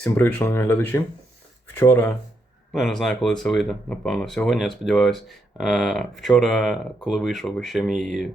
Всім привіт, шановні глядачі. Вчора, ну я не знаю, коли це вийде, напевно, сьогодні, я сподіваюся. Е, вчора, коли вийшов ще мій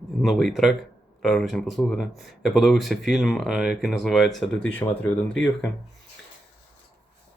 новий трек, раджу всім послухати, я подивився фільм, е, який називається 2000 метрів від Андріївки.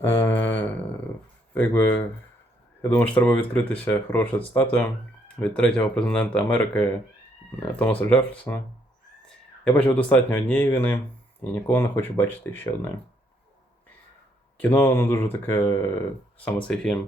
Е, якби, я думаю, що треба відкритися хорошою цитатою від третього президента Америки Томаса Джеферсона. Я бачив достатньо однієї війни і нікого не хочу бачити ще одної. Кіно воно дуже таке, саме цей фільм,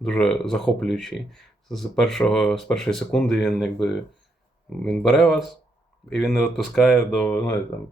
дуже захоплюючий. З, першого, з першої секунди він якби він бере вас, і він не відпускає до, ну, там,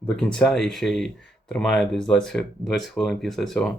до кінця і ще й тримає десь 20, 20 хвилин після цього.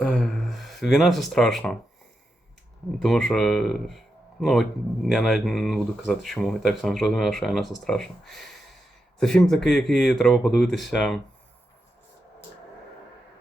Е, Війна це страшно. Тому що, ну, я навіть не буду казати, чому. І так сам зрозуміло, що війна це страшно. Це фільм такий, який треба подивитися.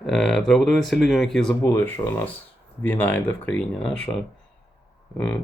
Е, треба подивитися людям, які забули, що у нас війна йде в країні. Що, е,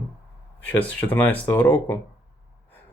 ще з 2014 року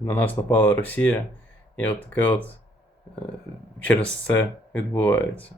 на нас напала Росія, і от таке от е, через це відбувається.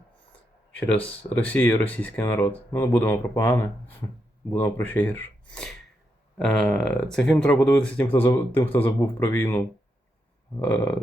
Через Росію і російський народ. Ну, не будемо про погане, будемо про ще гірше. Цей фільм треба подивитися тим, хто забув про війну. Е,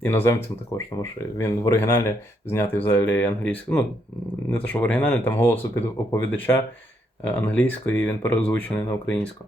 іноземцям також, тому що він в оригіналі знятий взагалі англійською. Ну, не те, що в оригіналі, там голос опід- оповідача е, англійською, і він переозвучений на українську.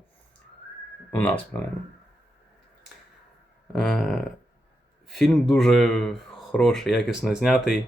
У нас, принаймні. Е, Фільм дуже хороший, якісно знятий.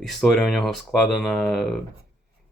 Історія у нього складена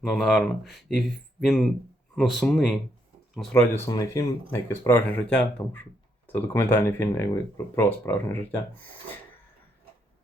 ну, гарно. І він ну, сумний. Насправді сумний фільм, як і справжнє життя, тому що це документальний фільм якби, про, справжнє життя.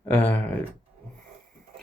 Е,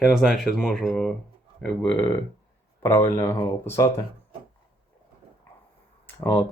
я не знаю, чи зможу якби, правильно його описати. От.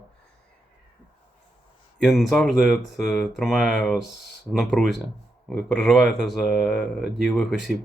І завжди е, тримає вас в напрузі. Ви переживаєте за дійових осіб.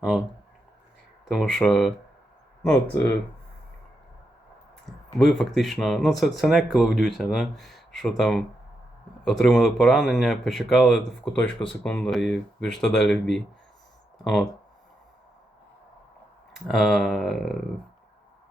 От. Тому що, ну, от, е, ви фактично, ну, це, це не Call of Duty, да? що там отримали поранення, почекали в куточку секунду і пішли далі в бій. От. А,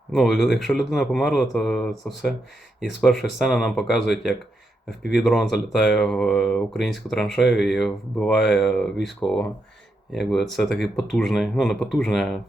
ну, якщо людина померла, то це все. І з першої сцени нам показують, як FPV-дрон залітає в е, українську траншею і вбиває військового. Якби це такий потужний, ну не потужний, а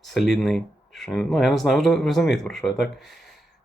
солідний. Ну, я не знаю, ви розумієте про що так?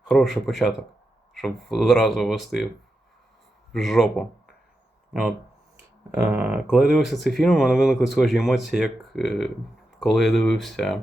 Хороший початок, щоб одразу вести в жопу. От. Е, коли я дивився цей фільм, у мене виникли схожі емоції, як е, коли я дивився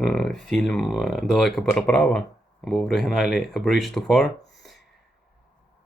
е, фільм е, Далека переправа, або в оригіналі A Bridge Too Far,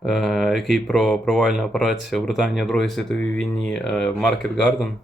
е, який про провальну операцію в Британії у Другій світовій війні е, Market Garden.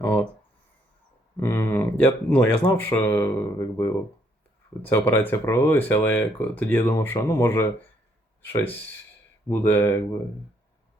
От. Я, ну, я знав, що якби, ця операція провалилася, але тоді я думав, що ну, може щось буде якби,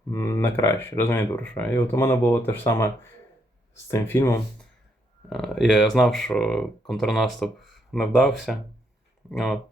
на краще. Розумієте, про що? І от у мене було те ж саме з цим фільмом. Е, Я знав, що контрнаступ не вдався, от,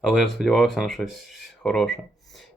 але я сподівався на щось хороше.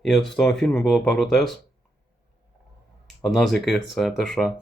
І от в тому фільмі було пару тез. Одна з яких це те, що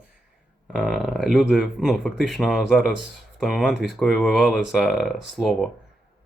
е, люди ну, фактично зараз в той момент військові воювали за слово.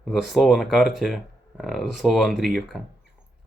За слово на карті, е, за слово Андріївка.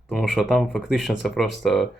Тому що там фактично це просто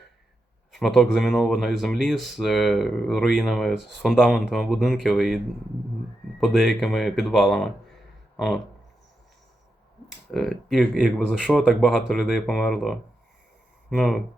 шматок замінованої землі з е, руїнами, з фундаментами будинків і по деякими підвалами. От. Е, І якби за що так багато людей померло. Ну.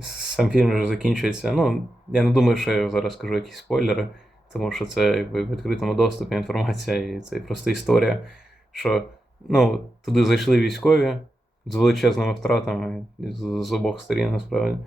Сам фільм вже закінчується. Ну, я не думаю, що я зараз скажу якісь спойлери, тому що це якби в відкритому доступі інформація, і це просто історія, що ну, туди зайшли військові з величезними втратами з, з обох сторін, насправді.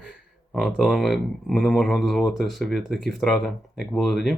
От, але ми, ми не можемо дозволити собі такі втрати, як були тоді.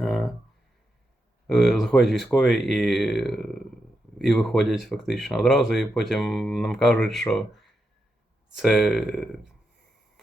Е, е, Заходять військові і, і виходять фактично одразу, і потім нам кажуть, що це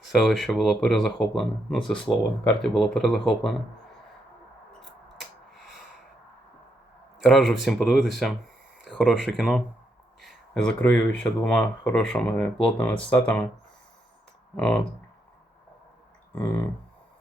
селище було перезахоплене. Ну, це слово на карті було перезахоплене. Раджу всім подивитися. Хороше кіно. Закрию ще двома хорошими плотними цитатами. От.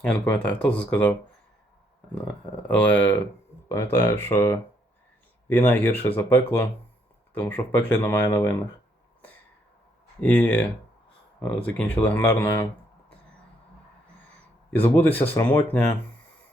Я не пам'ятаю, хто це сказав. Але пам'ятаю, що війна гірше за пекло, тому що в пеклі немає невинних. І е, закінчили легендарною. І забудеться срамотня,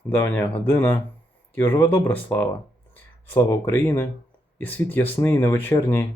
давня година, і оживе добра слава. Слава України, і світ ясний, невечерній,